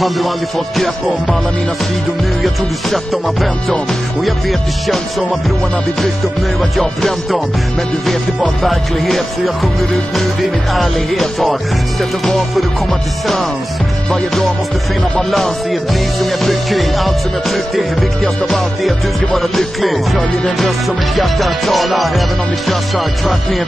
Han du aldrig fått grepp om Alla mina sidor nu, jag tror du sett dem, har vänt dem. Och jag vet det känns som att broarna vi byggt upp nu Att jag har bränt dem. Men du vet det är bara verklighet. Så jag sjunger ut nu, det är min ärlighet. Har sett en vara för att komma till sans. Varje dag måste finna balans i ett liv som jag byggt kring. Allt som jag tryckt är viktigast av allt är att du ska vara lycklig. Följer den röst som mitt hjärta talar Även om det kraschar, tvärt ner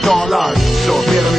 dalar. Så ber om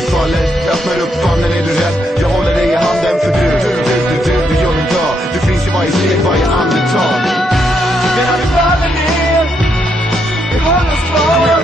vi håller oss kvar.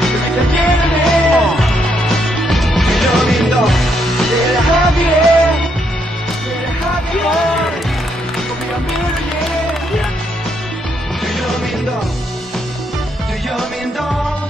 För vi kan ge det mer. Vi gör min dag. Det är det här vi är. Det är det här vi har. Och vi har mer att ge. Du gör min dag. Du gör min dag.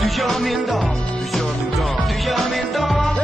Du gör min dag. Du gör min dag Du gör min dag.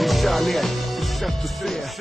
Din kärlek, ditt sätt att se